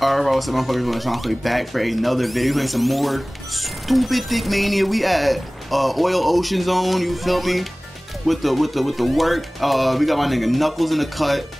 Alright, what's up, motherfuckers? We're Sean Flake back for another video. Playing some more stupid thick mania. We at uh, Oil Ocean Zone. You feel me? With the with the with the work. Uh, we got my nigga Knuckles in the cut.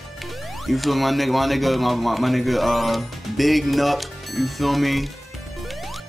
You feel me? my nigga? My nigga, my, my, my nigga, uh, Big Nuck. You feel me?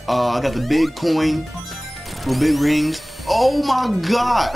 Uh, I got the big coin with big rings. Oh my god!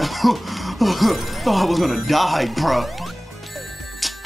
Thought I was gonna die, bruh.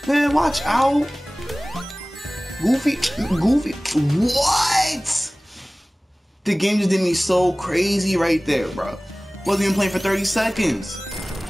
Man, watch out. Goofy, Goofy, what? The game just did me so crazy right there, bro. Wasn't even playing for 30 seconds.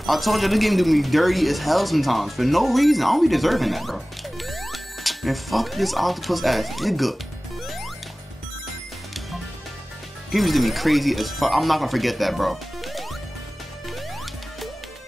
I told you this game do me dirty as hell sometimes for no reason. I don't be deserving that, bro. Man, fuck this octopus ass nigga. Game just did me crazy as fuck. I'm not gonna forget that, bro.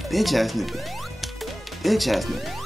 Bitch ass nigga. Bitch ass nigga.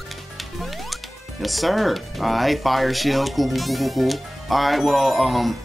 Yes, sir. Alright, fire shield. Cool, cool, cool, cool, cool. Alright, well, um.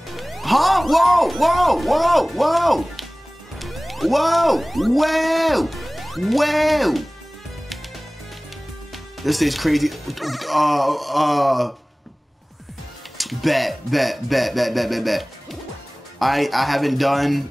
Huh? Whoa, whoa, whoa, whoa! Whoa! Whoa! Whoa! This is crazy. Uh, uh. Bet, bet, bet, bet, bet, bet, bet. I, I haven't done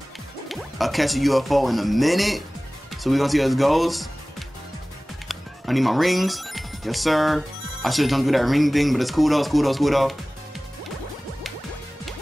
a catch a UFO in a minute. So we're gonna see how this goes. I need my rings. Yes, sir. I should have jumped through that ring thing, but it's cool though, it's cool though, it's cool though.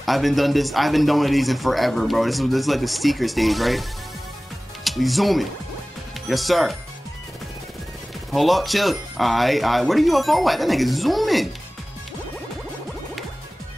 I haven't done this, I haven't done one of these in forever, bro. This is, this is like a secret stage, right? We zooming. Yes, sir. Hold up, chill. Alright, alright. Where the UFO at? That nigga zooming.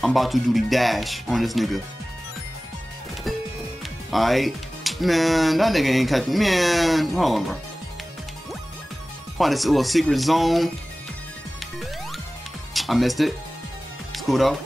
I'm about to do the dash on this nigga. Alright. Man, that nigga ain't catching. Man, hold on, bro. Find this little secret zone. I missed it. It's cool though.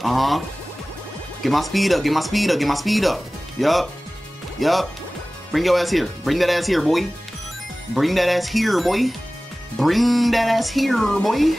Uh huh. Get my speed up. Get my speed up. Get my speed up. Yup. Yup. Bring your ass here. Bring that ass here, boy. Bring that ass here, boy. Bring that ass here, boy.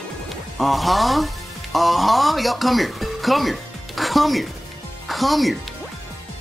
Uh huh. Uh huh. Yup. Come here. Come here. Come here. Come here.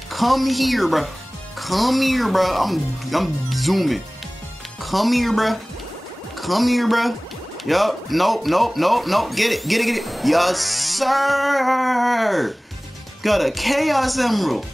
Come here, bro. Come here, bro. I'm I'm zooming. Come here, bro. Come here, bro. Yup. Nope. Nope. Nope. Nope. Get it. Get it. Get it. Yes, sir. Got a Chaos Emerald.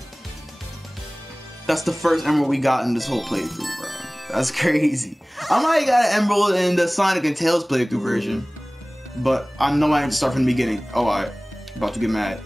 That's the first emerald we got in this whole playthrough, bro. That's crazy. I might got an emerald in the Sonic and Tails playthrough version. But I know I have to start from the beginning. Oh, I about to get mad.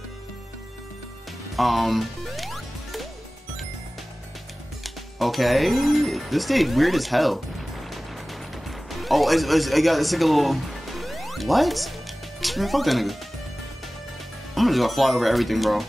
Um. Okay. This stage weird as hell. Oh, it's, it's, it got, it's like a little... What? Man, fuck that nigga. I'm just gonna fly over everything, bro.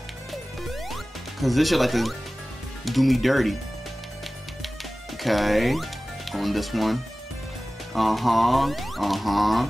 Cause this shit like to do me dirty. Okay. On this one. Uh-huh. Uh-huh.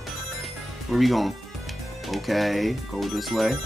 Where we going? Okay. Go this way.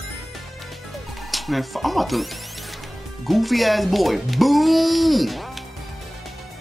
Man, I'm about to... Goofy ass boy. Boom!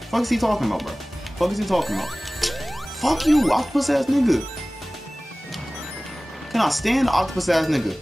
Fuck is he talking about, bro? Fuck is he talking about? Fuck you, octopus ass nigga. Can I stand octopus ass nigga?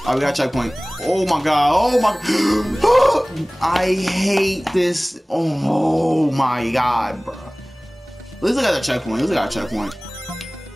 Alright, we got a checkpoint. Oh my god. Oh my I hate this. Oh my god, bro. At least I got a checkpoint. At least I got a checkpoint.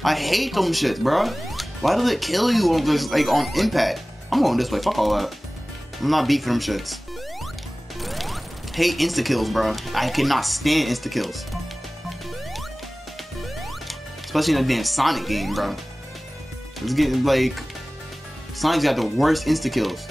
I hate them shits, bro. Why does it kill you on this like on impact? I'm going this way. Fuck all that. I'm not beat for them shits. Hate insta kills, bro. I cannot stand insta kills. Especially in a damn Sonic game, bro. It's getting like Sonic's got the worst insta kills.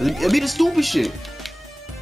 It'll be the stupid shit.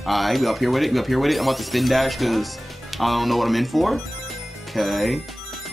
Alright, we up here with it. We up here with it. I'm about to spin dash because I don't know what I'm in for. Okay.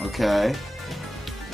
Okay.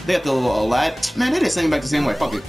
They got the little uh. Man, they did send me back the same way. Fuck it.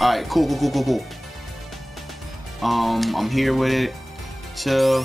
Alright, cool, cool, cool, cool, cool. Um, I'm here with it. Chill.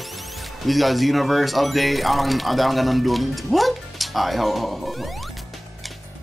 We just got Xenoverse update. I don't, I don't got nothing to do with me. What? Alright, hold, hold, hold, hold.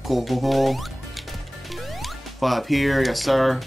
Cool, cool, cool. Fly up here, yes sir.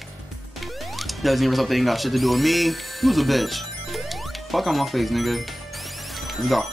Xenoverse update ain't got shit to do with me. Who's a bitch? Fuck on my face, nigga. Let's go.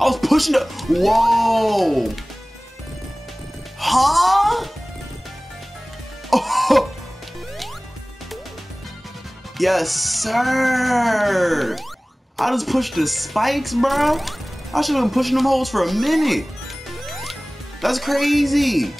I was pushing the. Whoa! Huh? Oh! Yes, sir! I just pushed the spikes, bro. I should have been pushing them holes for a minute. That's crazy.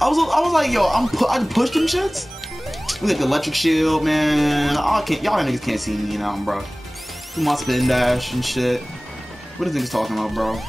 I was I was like, yo, I'm pu I pushed them shits. We got the electric shield, man. I can't y'all niggas can't see me now, bro. Do my spin dash and shit. What are niggas talking about, bro?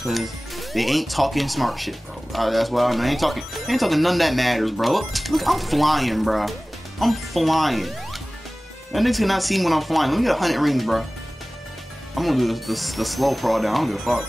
Cause they ain't talking smart shit, bro. Uh, that's what I know. Ain't talking. Ain't talking none that matters, bro. Look, look, I'm flying, bro. I'm flying. That niggas cannot see me when I'm flying. Let me get a hundred rings, bro. I'm gonna do the, the, the slow crawl down. I don't give a fuck.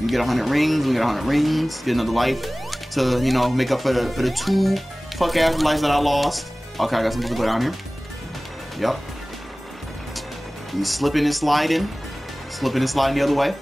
We get hundred rings. We get hundred rings. Get another life to you know make up for the for the two fuck ass lives that I lost. Okay, I got something to go down here. Yep. He's slipping and sliding. Slipping and sliding the other way.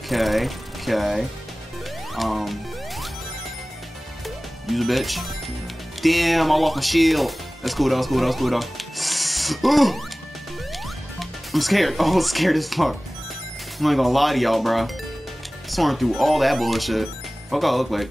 Okay, okay. Um. Use a bitch. Damn, I lost my shield. That's cool though, that's cool though, that's cool though. Ooh. I'm scared. Oh, I'm scared as fuck. I'm not gonna lie to y'all, bro. Soaring through all that bullshit. Fuck I look like.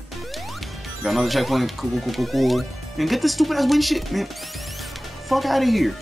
Got another checkpoint. Cool, cool, cool, cool, cool. Man, get this stupid ass wind shit, man. Fuck out of here.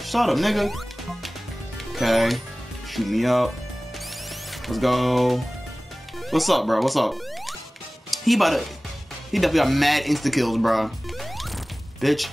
Shut up, nigga. Okay. Shoot me up. Let's go. What's up, bro? What's up? He about to... He definitely got mad insta-kills, bro. Bitch.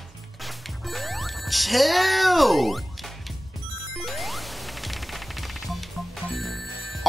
Chill!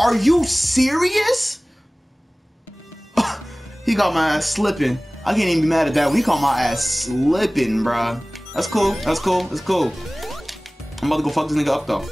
Are you serious? he got my ass slipping. I can't even be mad at that. We call my ass slipping, bruh. That's cool. That's cool. That's cool. I'm about to go fuck this nigga up, though.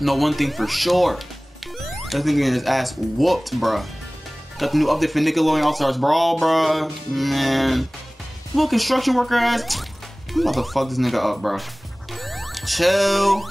No one thing for sure. That nigga getting his ass whooped, bruh. Got the new update for Nickelodeon All-Stars Brawl, bruh. Man. Little construction worker ass. I'm about to fuck this nigga up, bruh. Chill.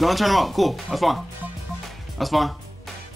And turn him up. Cool. That's fine. That's fine.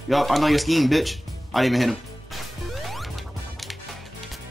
Yup, I know you're scheme, bitch. I didn't even hit him.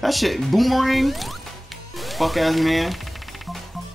That shit, boomerang. Fuck ass man.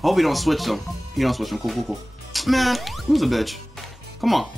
Hope he don't switch them. He don't switch them. Cool, cool, cool. Man, who's a bitch? Come on.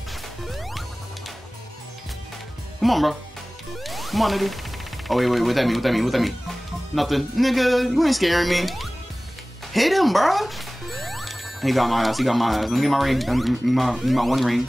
Come on, bro. Come on, nigga. Oh, wait, wait, what that mean? What that mean? What that mean? Nothing. Nigga, you ain't scaring me. Hit him, bro. He got my ass. He got my ass. Let me get my ring. Get my, my one ring.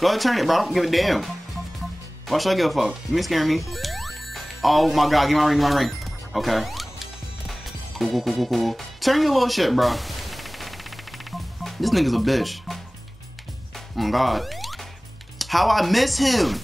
Go ahead, turn it, bro. I don't give a damn. Why should I give a fuck? You ain't scaring me. Oh my god, give my ring, give my ring. Okay. Cool, cool, cool, cool, cool. Turn your little shit, bro. This nigga's a bitch. Oh my god. How I miss him.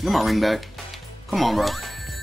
Get my ring back. Come on, bro.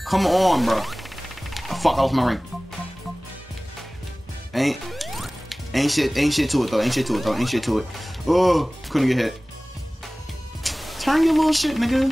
Come on, bro. Oh, fuck, I lost my ring. Ain't ain't shit ain't shit to it though. Ain't shit to it though. Ain't shit to it. Oh, couldn't get hit. Turn your little shit, nigga.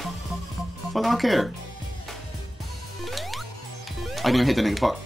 Fuck, I don't care. I didn't hit the nigga. Fuck.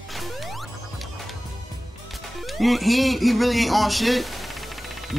He, he he really ain't on shit.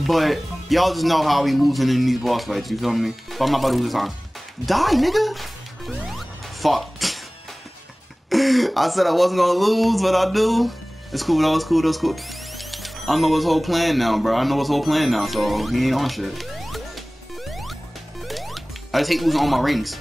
But y'all just know how we losing in these boss fights. You feel me? But I'm not about to lose this time. Die, nigga. Fuck. I said I wasn't gonna lose, but I do. It's cool. That was cool. That was cool. I know his whole plan now, bro. I know his whole plan now, so he ain't on shit. I just hate losing all my rings.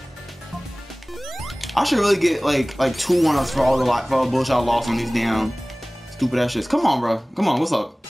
I should really get like like two one-ups for all the like for all the bullshit I lost on these damn stupid ass shits. Come on, bro. Come on. What's up?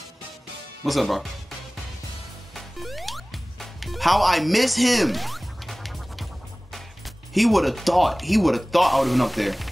What's up, bro? How I miss him. He would have thought. He would have thought I would have been up there.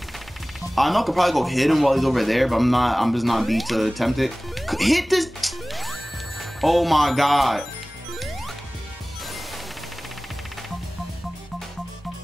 I know I could probably go hit him while he's over there, but I'm not. I'm just not beat to attempt it. Hit this. Oh my god.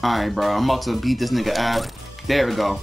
Alright, bro. I'm about to beat this nigga ass. There we go.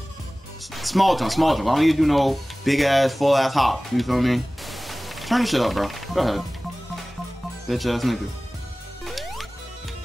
Small jump, small jump. I don't need to do no big ass, full ass hop. You feel me? Turn this shit up, bro. Go ahead. Bitch ass nigga.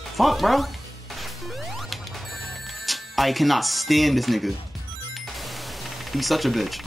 Fuck, bro. I cannot stand this nigga. He's such a bitch.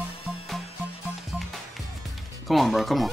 Come on, bro. Come on.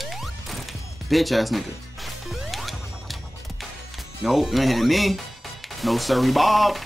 Bitch ass nigga. Nope, you ain't hitting me. No sirree Bob.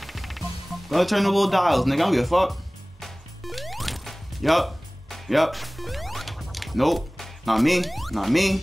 Go turn the little dials, nigga. I don't give a fuck. Yup. Yup. Nope. Not me. Not me.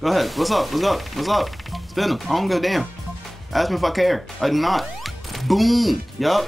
Go ahead. What's up? What's up? What's up? Spin them. I don't give a damn. Ask me if I care. I do not. Boom. Yup.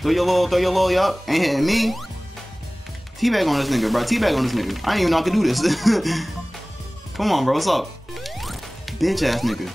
Throw your little, throw your little, yup. Ain't hitting me. Teabag on this nigga, bro. Teabag on this nigga. I didn't even know I could do this. Come on, bro. What's up? Bitch ass nigga.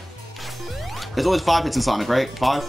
There's always five hits in Sonic, right? Five?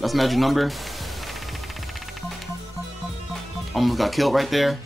That's magic number. Almost got killed right there.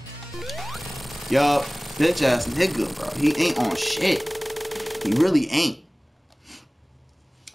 Yup. Bitch ass nigga, bro. He ain't on shit. He really ain't.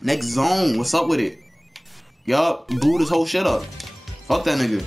Next zone. What's up with it? Yup. Blew this whole shit up. Fuck that nigga.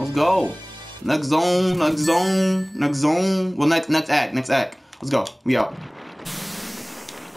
Let's go. Next zone, next zone, next zone. Well, next next act, next act. Let's go. We out.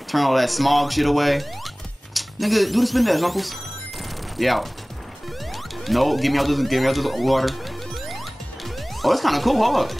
Turn all that smog shit away. Nigga, do the spin dash, Knuckles. Yeah. No, give me out this, give me out this water. Oh, that's kind of cool. Hold up.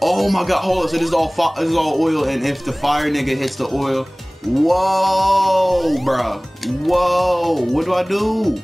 Oh my god, hold up. So this is all this is all oil, and if the fire nigga hits the oil, whoa, bruh. Whoa, what do I do?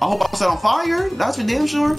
I hope I set on fire. That's for damn sure.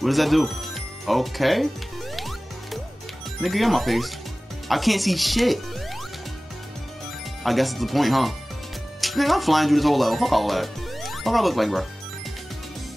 What does that do? Okay. Nigga, get my face. I can't see shit. I guess it's the point, huh? Nigga, I'm flying through this whole level. Fuck all that. Fuck I look like, bro.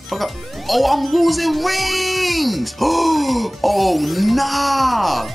Fuck up. Oh, I'm losing rings! oh, nah!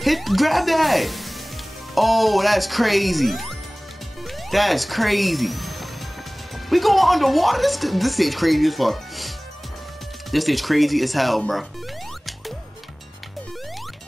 Hit, grab that! Oh, that's crazy. That's crazy. We going underwater? This, this stage crazy as fuck. This stage crazy as hell, bro.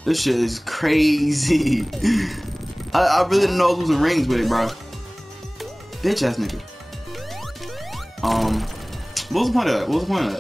This shit is crazy. I, I really didn't know I was losing rings with it, bro. Bitch ass nigga. Um, what was the point of that? What was the point of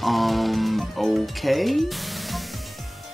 that? Um, okay.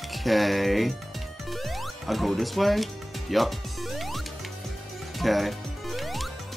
Okay. I go this way. Yup. Okay.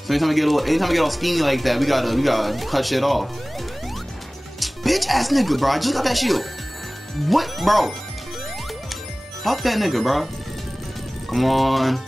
So anytime I get a little, anytime I get all skinny like that, we gotta, we gotta cut shit off. Bitch ass nigga, bro. I just got that shield. What, bro? Fuck that nigga, bro. Come on.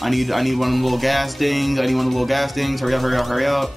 I need, I need one of the little gas things. I need one of the little gas things. Hurry up, hurry up, hurry up.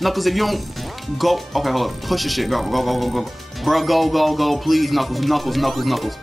Knuckles, if you don't go, okay, hold up. Push the shit. Go, go, go, go, go. Bro, go, go, go, please, Knuckles, Knuckles, Knuckles, Knuckles.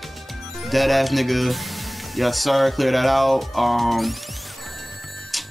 Dead ass nigga. Yes, sir, clear that out. Um,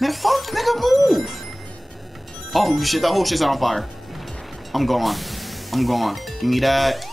man, fuck, nigga, move. Oh, shit, that whole shit's on fire. I'm gone. I'm gone. Give me that.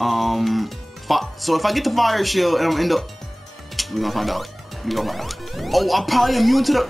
Um, so if I get the fire shield and I'm in the, we gonna find out. We're gonna find out. Oh, I'm probably immune to the.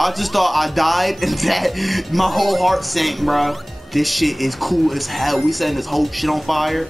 I just thought I died and that my whole heart sank, bro. This shit is cool as hell. We setting this whole shit on fire.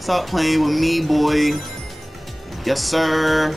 Stop playing with me, boy. Yes, sir.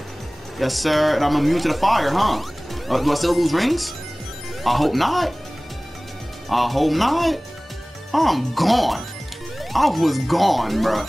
Yes, sir. And I'm immune to the fire, huh? Uh, do I still lose rings? I hope not. I hope not. I'm gone. I was gone, bro.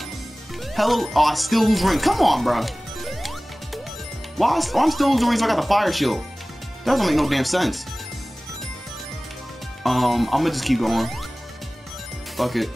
Hello. Oh, I still lose rings. Come on, bro. Why, why I'm still losing rings? I got the fire shield. That doesn't make no damn sense. Um, I'm gonna just keep going. Fuck it.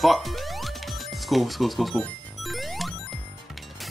Fuck. It's cool, it's cool, it's cool, it's cool.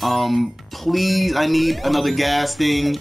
Um, please, I need another gas thing.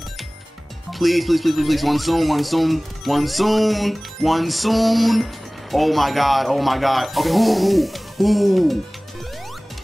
Please, please, please, please, please. One soon, one soon, one soon, one soon. Oh my god, oh my god. Okay, ooh, ooh.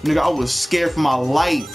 Nigga, I was scared for my life.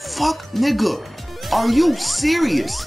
Fuck, nigga. Are you serious?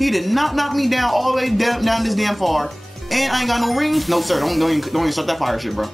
He did not knock me down all the way down, down this damn far. And I ain't got no rings. No, sir. Don't, don't, even, don't even start that fire shit, bro.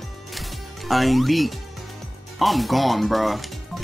I ain't beat. I'm gone, bro.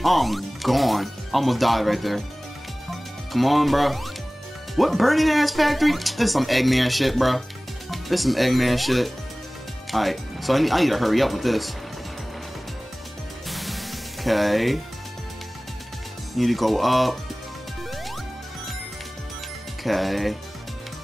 I'm gone. Almost died right there. Come on, bro. What burning ass factory? This is some Eggman shit, bro. This is some Eggman shit. Alright, so I need, I need to hurry up with this. Okay. Need to go up. Okay.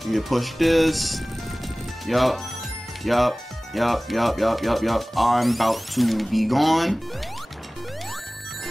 To push this. Yup. Yup. Yup. Yup. Yup. Yup. Yup. I'm about to be gone.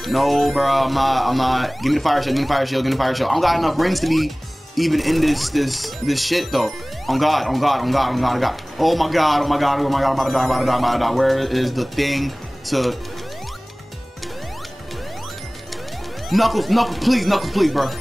No, bro. I'm not. I'm not. Give me the fire shield. Give me the fire shield. Give me the fire shield. I don't got enough rings to be even in this this this shit though. On God. On God. On God. On God. On God. Oh my God. Oh my God. Oh my God. I'm about to die. I'm about to die. I'm about to die. Where is the thing to? Knuckles. Knuckles. Please. Knuckles. Please, bro.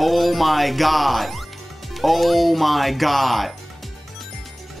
Oh my god. Oh my god.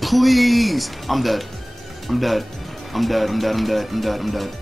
Please. I'm dead. I'm dead. I'm dead. I'm dead. I'm dead. I'm dead. I'm dead.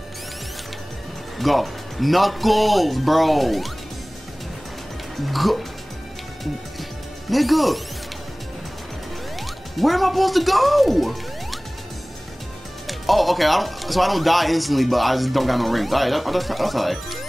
Go. Knuckles, bro. Go. Nigga. Where am I supposed to go? Oh, okay. I don't. So I don't die instantly, but I just don't got no rings. All right, that, that's that's all right.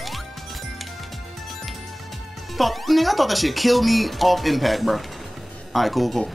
Thought, nigga, I thought that shit killed me off impact, bro. All right, cool, cool.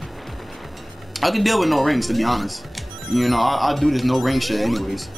I can deal with no rings, to be honest. You know, I, I do this no ring shit anyways.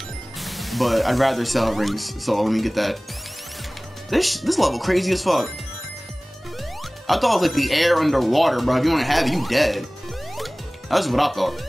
But I'd rather sell rings, so let me get that. This this level crazy as fuck. I thought it was like the air underwater, bro. If you don't have it, you dead. That's what I thought.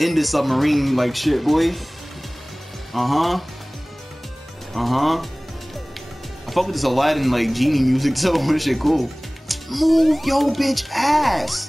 In this submarine like shit, boy. Uh-huh. Uh-huh. I fuck with this Aladdin like genie music too. this shit cool. Move yo bitch ass.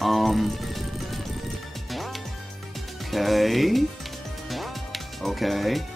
Um. Okay. Okay.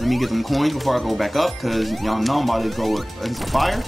Let me get some coins before I go back up, because y'all know I'm about to go into fire.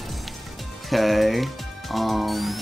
Okay. Um.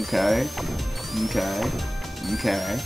Okay. Okay. Okay.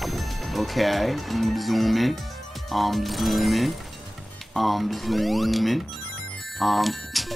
Okay. I'm zooming. I'm zooming. I'm zooming. Um.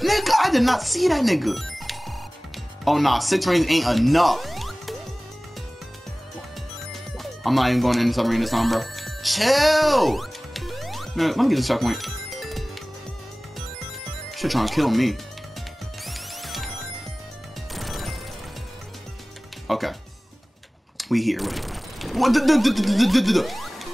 Nigga, I did not see that nigga. Oh, nah. Six rings ain't enough. I'm not even going into submarine this time, bro. Chill! Man, let me get this checkpoint. Shit trying to kill me. Okay. We here. What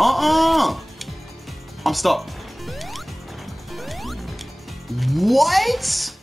Uh-uh! I'm stuck. What?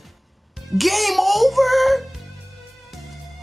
Game over?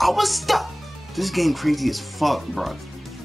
I was stuck. This game crazy as fuck, bro.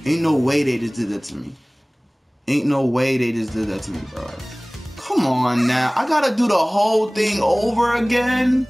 Ain't no way they just did that to me. Ain't no way they just did that to me, bro. Come on now. I gotta do the whole thing over again?